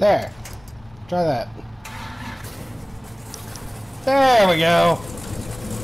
There. Try that. There we go.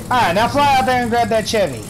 Alright, now fly out there and grab that Chevy.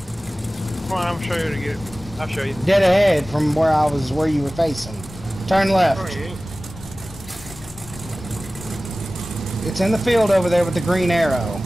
Come on, I'm sure you to get. I'll show you. Dead ahead from where I was, where you were facing. Turn left. It's in the field over there with the green arrow.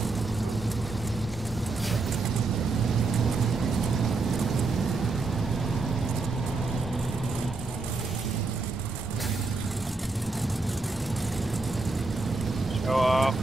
Off.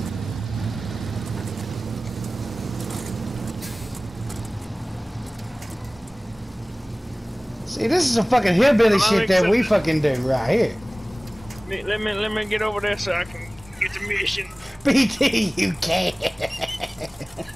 See, this is some fucking hillbilly shit that we fucking do right here. Me- Let me let me get over there so I can get the mission. BT, you can't.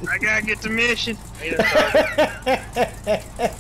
I gotta get the mission. Hey, that's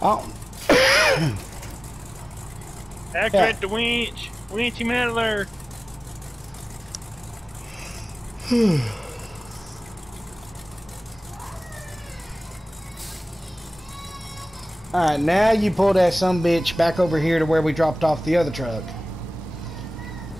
all. oh, Activate the winch. Winchy meddler. Hmm. Alright, now you pull that some bitch back over here to where we dropped off the other truck.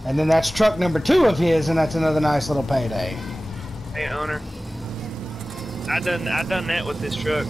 And then that's truck number two of his, and that's another nice little payday. Hey owner. I done I done that with this truck.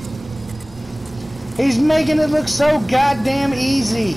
He's making it look so goddamn easy.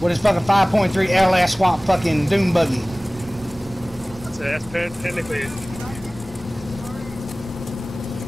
With his fucking 5.3 LS swamp fucking doom buggy. That's that's technically it.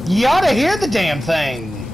You ought to hear the damn thing.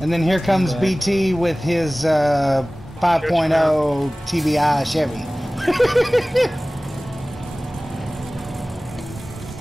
And then here comes Right. BT with his uh, 5.0 TBI Chevy.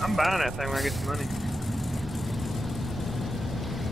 I'm buying that thing when I get the money.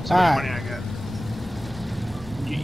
So All money I got.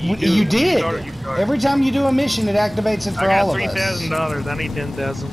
You, do you did. start it, you start it. Every time you do a mission, it activates it for I got all of us. thousand dollars. I need ten thousand.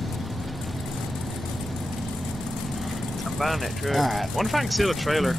I'm buying that truck. Alright. Wonder if I can steal a trailer.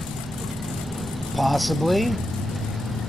Possibly.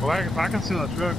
Well, I, if I can steal a truck,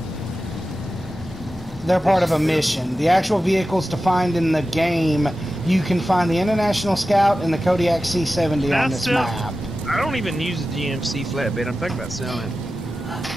They're part of a mission. The actual vehicles to find in the game, you can find the International Scout and the Kodiak C70 on this map. I don't even use the GMC flatbed. I'm thinking about selling it.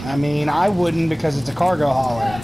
I mean, I wouldn't because it's a cargo hauler.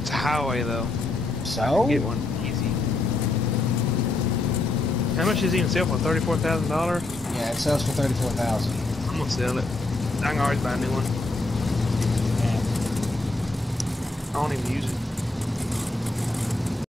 It's a highway though. So? Get one easy. How much is he even sell for? Thirty-four thousand dollars. Yeah, it sells for 34000 I'm gonna sell it. I can always buy a new one. I don't even use it.